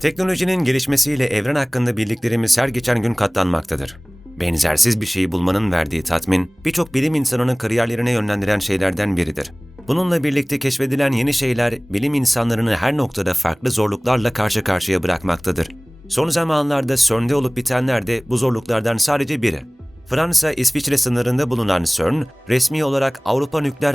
Teknolojinin gelişmesiyle evren hakkında bildiklerimiz her geçen gün katlanmaktadır. Benzersiz bir şeyi bulmanın verdiği tatmin, birçok bilim insanının kariyerlerine yönlendiren şeylerden biridir. Bununla birlikte keşfedilen yeni şeyler, bilim insanlarını her noktada farklı zorluklarla karşı karşıya bırakmaktadır. Son zamanlarda CERN'de olup bitenler de bu zorluklardan sadece biri. Fransa-İsviçre sınırında bulunan CERN, resmi olarak Avrupa Nükleer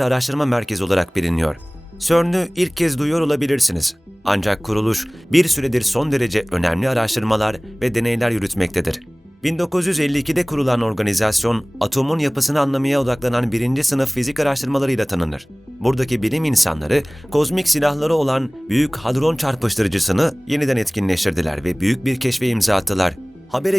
Araştırma Merkezi olarak biliniyor. CERN'ü ilk kez duyuyor olabilirsiniz. Ancak kuruluş bir süredir son derece önemli araştırmalar ve deneyler yürütmektedir. 1952'de kurulan organizasyon, atomun yapısını anlamaya odaklanan birinci sınıf fizik araştırmalarıyla tanınır. Buradaki bilim insanları, kozmik silahları olan Büyük Hadron Çarpıştırıcısını yeniden etkinleştirdiler ve büyük bir keşfe imza attılar. Habere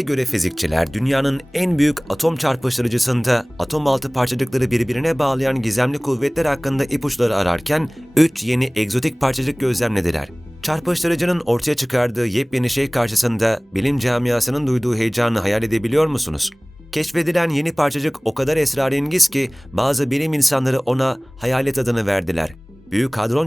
göre fizikçiler dünyanın en büyük atom çarpıştırıcısında atom altı parçacıkları birbirine bağlayan gizemli kuvvetler hakkında ipuçları ararken 3 yeni egzotik parçacık gözlemlediler. Çarpıştırıcının ortaya çıkardığı yepyeni şey karşısında bilim camiasının duyduğu heyecanı hayal edebiliyor musunuz? Keşfedilen yeni parçacık o kadar esrarengiz ki bazı bilim insanları ona hayalet adını verdiler. Büyük hadron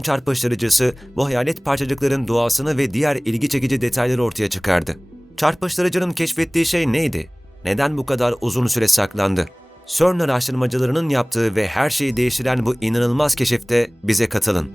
çarpıştırıcısı bu hayalet parçacıkların doğasını ve diğer ilgi çekici detayları ortaya çıkardı. Çarpıştırıcının keşfettiği şey neydi? Neden bu kadar uzun süre saklandı? CERN araştırmacılarının yaptığı ve her şeyi değiştiren bu inanılmaz keşifte bize katılın.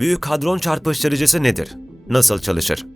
Büyük hadron çarpıştırıcısı nedir? Nasıl çalışır?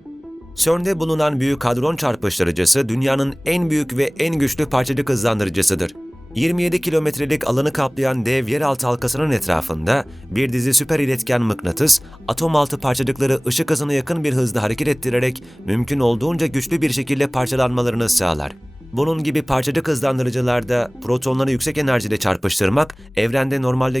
CERN'de bulunan Büyük Hadron Çarpıştırıcısı dünyanın en büyük ve en güçlü parçacık hızlandırıcısıdır. 27 kilometrelik alanı kaplayan dev yeraltı halkasının etrafında bir dizi süper iletken mıknatıs, atom altı parçacıkları ışık hızına yakın bir hızda hareket ettirerek mümkün olduğunca güçlü bir şekilde parçalanmalarını sağlar. Bunun gibi parçacık hızlandırıcılarda protonları yüksek enerjide çarpıştırmak, evrende normalde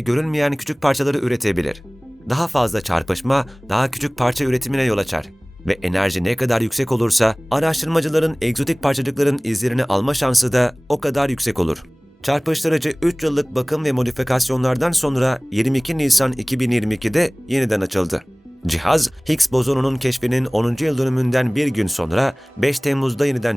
görülmeyen küçük parçaları üretebilir. Daha fazla çarpışma, daha küçük parça üretimine yol açar ve enerji ne kadar yüksek olursa araştırmacıların egzotik parçacıkların izlerini alma şansı da o kadar yüksek olur. Çarpıştırıcı 3 yıllık bakım ve modifikasyonlardan sonra 22 Nisan 2022'de yeniden açıldı. Cihaz, Higgs bozonunun keşfinin 10. yıl dönümünden bir gün sonra 5 Temmuz'da yeniden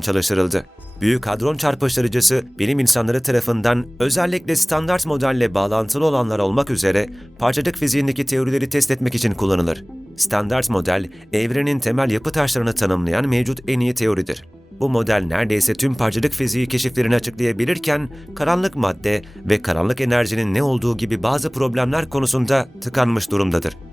çalıştırıldı. Büyük hadron çarpıştırıcısı bilim insanları tarafından özellikle standart modelle bağlantılı olanlar olmak üzere parçacık fiziğindeki teorileri test etmek için kullanılır. Standart model, evrenin temel yapı taşlarını tanımlayan mevcut en iyi teoridir. Bu model neredeyse tüm parçacık fiziği keşiflerini açıklayabilirken karanlık madde ve karanlık enerjinin ne olduğu gibi bazı problemler konusunda tıkanmış durumdadır.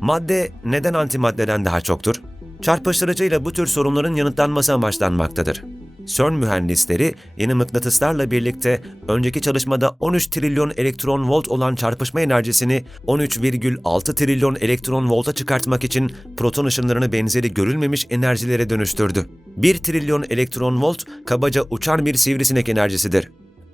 Madde neden antimaddeden daha çoktur? Çarpıştırıcıyla bu tür sorunların yanıtlanması amaçlanmaktadır. CERN mühendisleri yeni mıknatıslarla birlikte önceki çalışmada 13 trilyon elektron volt olan çarpışma enerjisini 13,6 trilyon elektron volta çıkartmak için proton ışınlarını benzeri görülmemiş enerjilere dönüştürdü. 1 trilyon elektron volt kabaca uçan bir sivrisinek enerjisidir.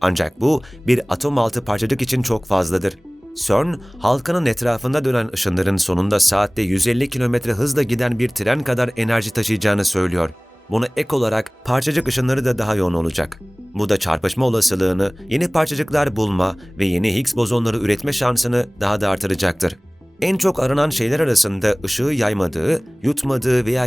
Ancak bu bir atom altı parçacık için çok fazladır. CERN, halkanın etrafında dönen ışınların sonunda saatte 150 km hızla giden bir tren kadar enerji taşıyacağını söylüyor. Buna ek olarak parçacık ışınları da daha yoğun olacak. Bu da çarpışma olasılığını, yeni parçacıklar bulma ve yeni Higgs bozonları üretme şansını daha da artıracaktır. En çok aranan şeyler arasında ışığı yaymadığı, yutmadığı veya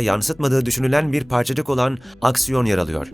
yansıtmadığı düşünülen bir parçacık olan aksiyon yer alıyor.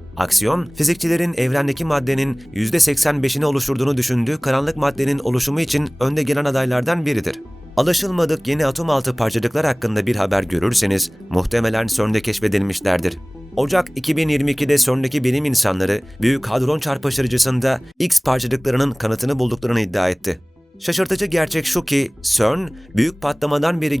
Aksiyon, fizikçilerin evrendeki maddenin %85'ini oluşturduğunu düşündüğü karanlık maddenin oluşumu için önde gelen adaylardan biridir. Alışılmadık yeni atom altı parçacıklar hakkında bir haber görürseniz muhtemelen CERN'de keşfedilmişlerdir. Ocak 2022'de CERN'deki bilim insanları Büyük Hadron Çarpıştırıcısında X parçacıklarının kanıtını bulduklarını iddia etti. Şaşırtıcı gerçek şu ki CERN, büyük patlamadan beri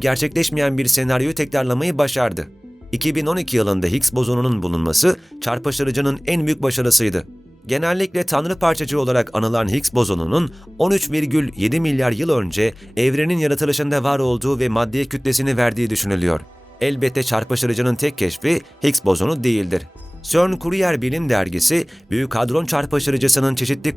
gerçekleşmeyen bir senaryoyu tekrarlamayı başardı. 2012 yılında Higgs bozonunun bulunması çarpıştırıcının en büyük başarısıydı. Genellikle tanrı parçacığı olarak anılan Higgs bozonunun 13,7 milyar yıl önce evrenin yaratılışında var olduğu ve maddeye kütlesini verdiği düşünülüyor. Elbette çarpıştırıcının tek keşfi Higgs bozonu değildir. CERN Courier Bilim Dergisi, Büyük Hadron Çarpıştırıcısının çeşitli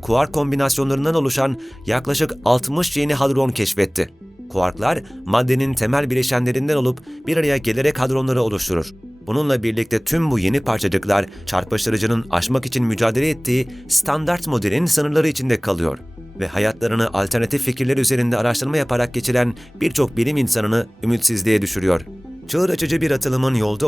kuark kombinasyonlarından oluşan yaklaşık 60 yeni hadron keşfetti. Kuarklar, maddenin temel bileşenlerinden olup bir araya gelerek hadronları oluşturur. Bununla birlikte tüm bu yeni parçacıklar çarpıştırıcının aşmak için mücadele ettiği standart modelin sınırları içinde kalıyor ve hayatlarını alternatif fikirler üzerinde araştırma yaparak geçiren birçok bilim insanını ümitsizliğe düşürüyor. Çığır açıcı bir atılımın yolda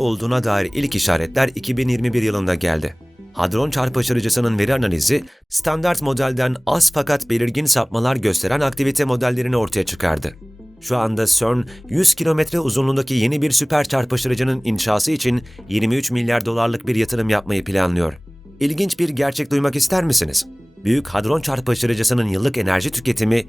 olduğuna dair ilk işaretler 2021 yılında geldi. Hadron çarpıştırıcısının veri analizi, standart modelden az fakat belirgin sapmalar gösteren aktivite modellerini ortaya çıkardı. Şu anda CERN, 100 kilometre uzunluğundaki yeni bir süper çarpıştırıcının inşası için 23 milyar dolarlık bir yatırım yapmayı planlıyor. İlginç bir gerçek duymak ister misiniz? Büyük Hadron Çarpıştırıcısının yıllık enerji tüketimi,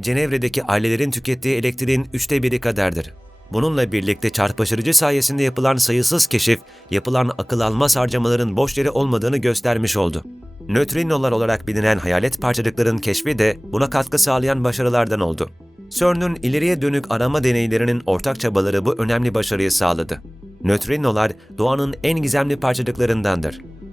Cenevre'deki ailelerin tükettiği elektriğin üçte biri kadardır. Bununla birlikte çarpıştırıcı sayesinde yapılan sayısız keşif, yapılan akıl almaz harcamaların boş yere olmadığını göstermiş oldu. Nötrinolar olarak bilinen hayalet parçacıkların keşfi de buna katkı sağlayan başarılardan oldu. CERN'ün ileriye dönük arama deneylerinin ortak çabaları bu önemli başarıyı sağladı. Nötrinolar doğanın en gizemli parçacıklarındandır.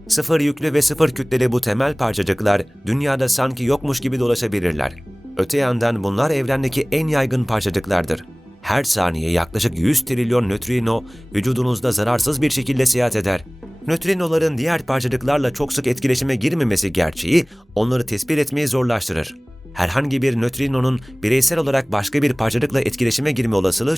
Sıfır yüklü ve sıfır kütleli bu temel parçacıklar dünyada sanki yokmuş gibi dolaşabilirler. Öte yandan bunlar evrendeki en yaygın parçacıklardır. Her saniye yaklaşık 100 trilyon nötrino vücudunuzda zararsız bir şekilde seyahat eder. Nötrinoların diğer parçacıklarla çok sık etkileşime girmemesi gerçeği onları tespit etmeyi zorlaştırır. Herhangi bir nötrinonun bireysel olarak başka bir parçacıkla etkileşime girme olasılığı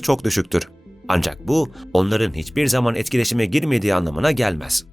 çok düşüktür. Ancak bu onların hiçbir zaman etkileşime girmediği anlamına gelmez.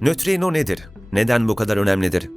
Nötrino nedir? Neden bu kadar önemlidir?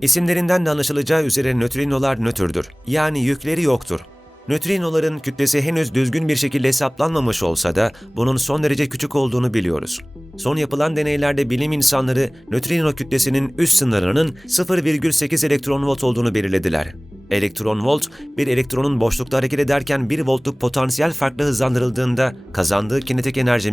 İsimlerinden de anlaşılacağı üzere nötrinolar nötrdür. Yani yükleri yoktur. Nötrinoların kütlesi henüz düzgün bir şekilde hesaplanmamış olsa da bunun son derece küçük olduğunu biliyoruz. Son yapılan deneylerde bilim insanları nötrino kütlesinin üst sınırının 0,8 elektron volt olduğunu belirlediler. Elektron volt, bir elektronun boşlukta hareket ederken 1 voltluk potansiyel farklı hızlandırıldığında kazandığı kinetik enerji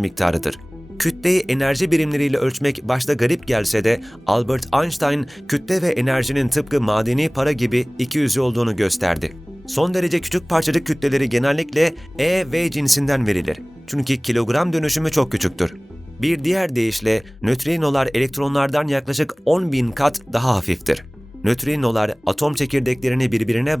miktarıdır. Kütleyi enerji birimleriyle ölçmek başta garip gelse de Albert Einstein kütle ve enerjinin tıpkı madeni para gibi iki yüzü olduğunu gösterdi. Son derece küçük parçacık kütleleri genellikle E V cinsinden verilir. Çünkü kilogram dönüşümü çok küçüktür. Bir diğer deyişle nötrinolar elektronlardan yaklaşık 10 bin kat daha hafiftir. Nötrinolar atom çekirdeklerini birbirine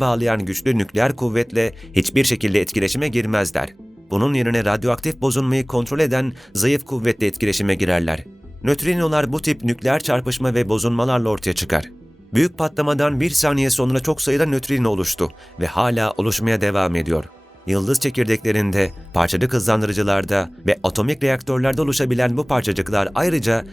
bağlayan güçlü nükleer kuvvetle hiçbir şekilde etkileşime girmezler. Bunun yerine radyoaktif bozulmayı kontrol eden zayıf kuvvetle etkileşime girerler. Nötrinolar bu tip nükleer çarpışma ve bozulmalarla ortaya çıkar. Büyük patlamadan bir saniye sonra çok sayıda nötrino oluştu ve hala oluşmaya devam ediyor. Yıldız çekirdeklerinde, parçacık hızlandırıcılarda ve atomik reaktörlerde oluşabilen bu parçacıklar ayrıca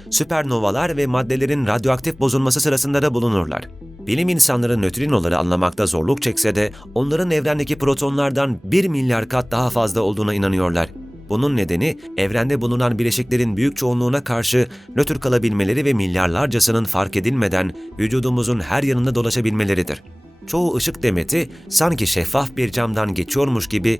süpernovalar ve maddelerin radyoaktif bozulması sırasında da bulunurlar. Bilim insanları nötrinoları anlamakta zorluk çekse de onların evrendeki protonlardan 1 milyar kat daha fazla olduğuna inanıyorlar. Bunun nedeni evrende bulunan bileşiklerin büyük çoğunluğuna karşı nötr kalabilmeleri ve milyarlarcasının fark edilmeden vücudumuzun her yanında dolaşabilmeleridir. Çoğu ışık demeti sanki şeffaf bir camdan geçiyormuş gibi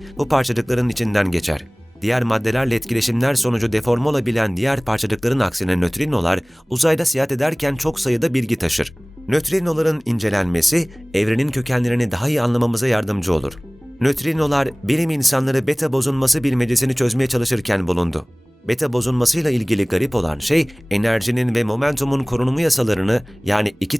bu parçacıkların içinden geçer. Diğer maddelerle etkileşimler sonucu deforme olabilen diğer parçacıkların aksine nötrinolar uzayda seyahat ederken çok sayıda bilgi taşır. Nötrinoların incelenmesi evrenin kökenlerini daha iyi anlamamıza yardımcı olur. Nötrinolar bilim insanları beta bozulması bilmecesini çözmeye çalışırken bulundu. Beta bozulmasıyla ilgili garip olan şey enerjinin ve momentumun korunumu yasalarını yani iki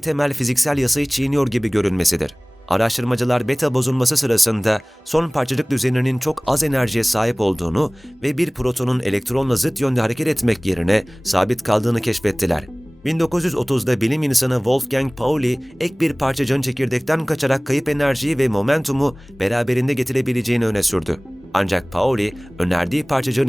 temel fiziksel yasayı çiğniyor gibi görünmesidir. Araştırmacılar beta bozulması sırasında son parçacık düzeninin çok az enerjiye sahip olduğunu ve bir protonun elektronla zıt yönde hareket etmek yerine sabit kaldığını keşfettiler. 1930'da bilim insanı Wolfgang Pauli ek bir parçacığın çekirdekten kaçarak kayıp enerjiyi ve momentumu beraberinde getirebileceğini öne sürdü. Ancak Pauli önerdiği parçacığın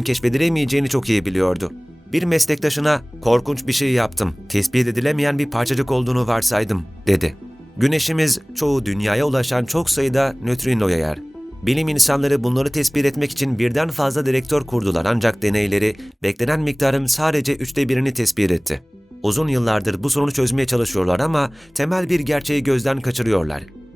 keşfedilemeyeceğini çok iyi biliyordu. Bir meslektaşına korkunç bir şey yaptım, tespit edilemeyen bir parçacık olduğunu varsaydım, dedi. Güneşimiz çoğu dünyaya ulaşan çok sayıda nötrino yayar. Bilim insanları bunları tespit etmek için birden fazla dedektör kurdular ancak deneyleri beklenen miktarın sadece üçte birini tespit etti. Uzun yıllardır bu sorunu çözmeye çalışıyorlar ama temel bir gerçeği gözden kaçırıyorlar.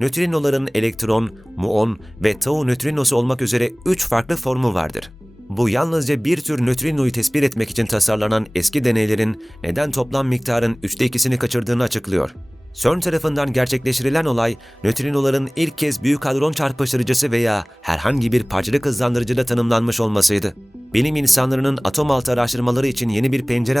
Nötrinoların elektron, muon ve tau nötrinosu olmak üzere üç farklı formu vardır. Bu yalnızca bir tür nötrinoyu tespit etmek için tasarlanan eski deneylerin neden toplam miktarın üçte ikisini kaçırdığını açıklıyor. CERN tarafından gerçekleştirilen olay, nötrinoların ilk kez büyük hadron çarpıştırıcısı veya herhangi bir parçacık hızlandırıcıyla tanımlanmış olmasıydı. Bilim insanlarının atom altı araştırmaları için yeni bir pencere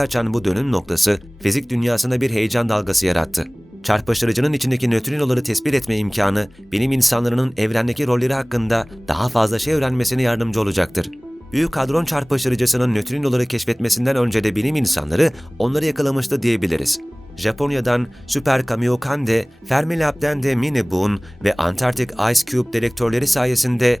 açan bu dönüm noktası, fizik dünyasında bir heyecan dalgası yarattı. Çarpıştırıcının içindeki nötrinoları tespit etme imkanı, bilim insanlarının evrendeki rolleri hakkında daha fazla şey öğrenmesine yardımcı olacaktır. Büyük hadron çarpıştırıcısının nötrinoları keşfetmesinden önce de bilim insanları onları yakalamıştı diyebiliriz. Japonya'dan Super Kamiokande, Fermilab'den de Mini Boon ve Antarctic Ice Cube dedektörleri sayesinde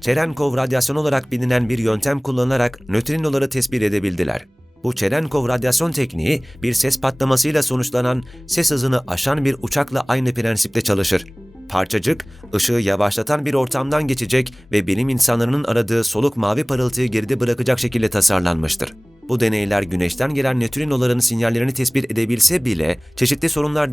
Cherenkov radyasyonu olarak bilinen bir yöntem kullanarak nötrinoları tespit edebildiler. Bu Cherenkov radyasyon tekniği bir ses patlamasıyla sonuçlanan ses hızını aşan bir uçakla aynı prensiple çalışır. Parçacık, ışığı yavaşlatan bir ortamdan geçecek ve bilim insanlarının aradığı soluk mavi parıltıyı geride bırakacak şekilde tasarlanmıştır. Bu deneyler güneşten gelen nötrinoların sinyallerini tespit edebilse bile çeşitli sorunlar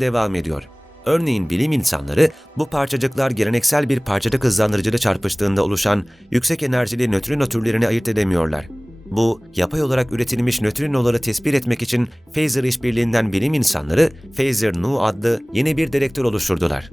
devam ediyor. Örneğin bilim insanları bu parçacıklar geleneksel bir parçacık hızlandırıcıyla çarpıştığında oluşan yüksek enerjili nötrino türlerini ayırt edemiyorlar. Bu, yapay olarak üretilmiş nötrinoları tespit etmek için Phaser işbirliğinden bilim insanları Phaser-Nu adlı yeni bir dedektör oluşturdular.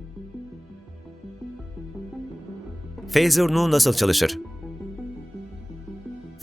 Phaser-Nu nasıl çalışır?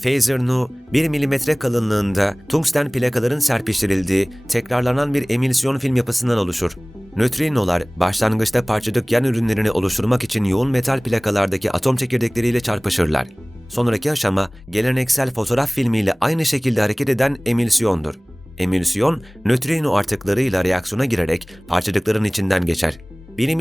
Phaser-Nu, 1 mm kalınlığında tungsten plakaların serpiştirildiği, tekrarlanan bir emilsiyon film yapısından oluşur. Nötrinolar, başlangıçta parçacık yan ürünlerini oluşturmak için yoğun metal plakalardaki atom çekirdekleriyle çarpışırlar. Sonraki aşama, geleneksel fotoğraf filmiyle aynı şekilde hareket eden emilsiyondur. Emilsiyon, nötrino artıklarıyla reaksiyona girerek parçacıkların içinden geçer. Bilim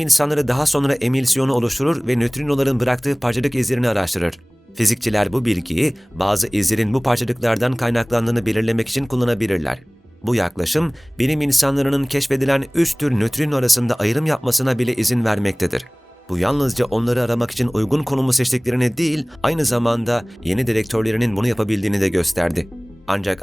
insanları daha sonra emilsiyonu oluşturur ve nötrinoların bıraktığı parçacık izlerini araştırır. Fizikçiler bu bilgiyi bazı izlerin bu parçacıklardan kaynaklandığını belirlemek için kullanabilirler. Bu yaklaşım, bilim insanlarının keşfedilen üç tür nötrino arasında ayrım yapmasına bile izin vermektedir. Bu yalnızca onları aramak için uygun konumu seçtiklerini değil, aynı zamanda yeni dedektörlerinin bunu yapabildiğini de gösterdi. Ancak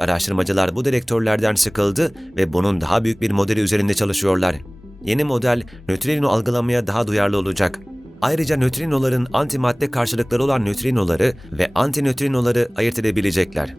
araştırmacılar bu dedektörlerden sıkıldı ve bunun daha büyük bir modeli üzerinde çalışıyorlar. Yeni model, nötrino algılamaya daha duyarlı olacak. Ayrıca nötrinoların antimadde karşılıkları olan nötrinoları ve antinötrinoları ayırt edebilecekler.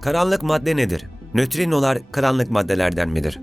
Karanlık madde nedir? Nötrinolar karanlık maddelerden midir?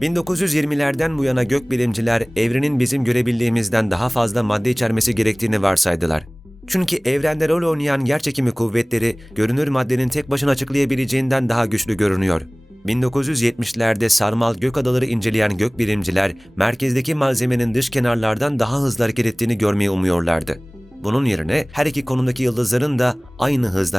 1920'lerden bu yana gökbilimciler evrenin bizim görebildiğimizden daha fazla madde içermesi gerektiğini varsaydılar. Çünkü evrende rol oynayan yerçekimi kuvvetleri görünür maddenin tek başına açıklayabileceğinden daha güçlü görünüyor. 1970'lerde sarmal gök adaları inceleyen gökbilimciler merkezdeki malzemenin dış kenarlardan daha hızlı hareket ettiğini görmeyi umuyorlardı. Bunun yerine her iki konumdaki yıldızların da aynı hızla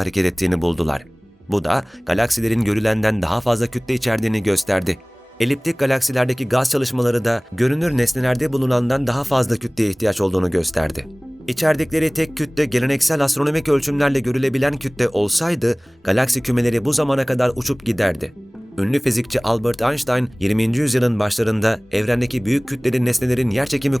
hareket ettiğini buldular. Bu da galaksilerin görülenden daha fazla kütle içerdiğini gösterdi. Eliptik galaksilerdeki gaz çalışmaları da görünür nesnelerde bulunandan daha fazla kütleye ihtiyaç olduğunu gösterdi. İçerdikleri tek kütle geleneksel astronomik ölçümlerle görülebilen kütle olsaydı, galaksi kümeleri bu zamana kadar uçup giderdi. Ünlü fizikçi Albert Einstein, 20. yüzyılın başlarında evrendeki büyük kütleli nesnelerin yerçekimi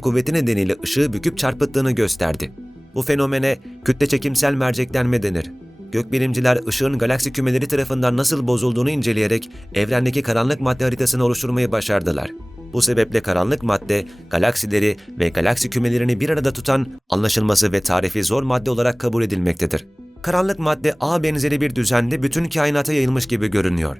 kuvveti nedeniyle ışığı büküp çarpıttığını gösterdi. Bu fenomene kütle çekimsel merceklenme denir. Gökbilimciler ışığın galaksi kümeleri tarafından nasıl bozulduğunu inceleyerek evrendeki karanlık madde haritasını oluşturmayı başardılar. Bu sebeple karanlık madde, galaksileri ve galaksi kümelerini bir arada tutan anlaşılması ve tarifi zor madde olarak kabul edilmektedir. Karanlık madde A benzeri bir düzende bütün kainata yayılmış gibi görünüyor.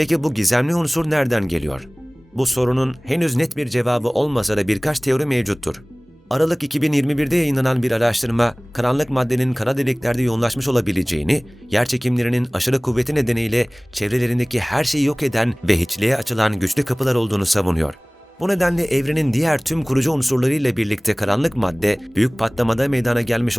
Peki bu gizemli unsur nereden geliyor? Bu sorunun henüz net bir cevabı olmasa da birkaç teori mevcuttur. Aralık 2021'de yayınlanan bir araştırma, karanlık maddenin kara deliklerde yoğunlaşmış olabileceğini, yer çekimlerinin aşırı kuvveti nedeniyle çevrelerindeki her şeyi yok eden ve hiçliğe açılan güçlü kapılar olduğunu savunuyor. Bu nedenle evrenin diğer tüm kurucu unsurlarıyla birlikte karanlık madde büyük patlamada meydana gelmiş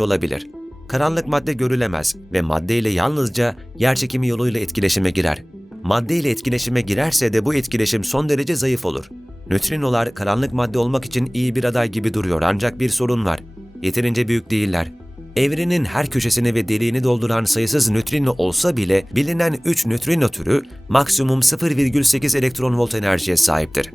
olabilir. Karanlık madde görülemez ve madde ile yalnızca yer çekimi yoluyla etkileşime girer. Madde ile etkileşime girerse de bu etkileşim son derece zayıf olur. Nötrinolar karanlık madde olmak için iyi bir aday gibi duruyor ancak bir sorun var. Yeterince büyük değiller. Evrenin her köşesini ve deliğini dolduran sayısız nötrino olsa bile bilinen 3 nötrino türü maksimum 0,8 elektron volt enerjiye sahiptir.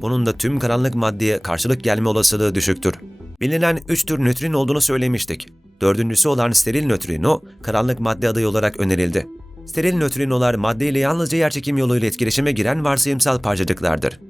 Bunun da tüm karanlık maddeye karşılık gelme olasılığı düşüktür. Bilinen 3 tür nötrin olduğunu söylemiştik. Dördüncüsü olan steril nötrino, karanlık madde adayı olarak önerildi. Steril nötrinolar madde ile yalnızca yerçekim yoluyla etkileşime giren varsayımsal parçacıklardır.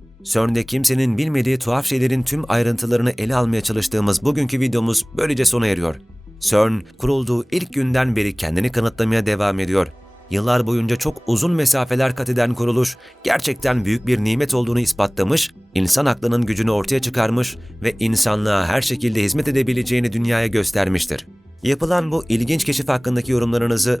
CERN'de kimsenin bilmediği tuhaf şeylerin tüm ayrıntılarını ele almaya çalıştığımız bugünkü videomuz böylece sona eriyor. CERN, kurulduğu ilk günden beri kendini kanıtlamaya devam ediyor. Yıllar boyunca çok uzun mesafeler kat eden kuruluş, gerçekten büyük bir nimet olduğunu ispatlamış, insan aklının gücünü ortaya çıkarmış ve insanlığa her şekilde hizmet edebileceğini dünyaya göstermiştir. Yapılan bu ilginç keşif hakkındaki yorumlarınızı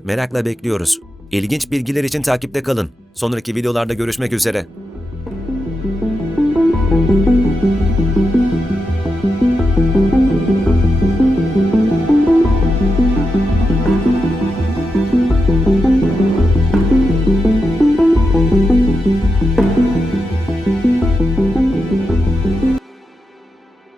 merakla bekliyoruz. İlginç bilgiler için takipte kalın. Sonraki videolarda görüşmek üzere.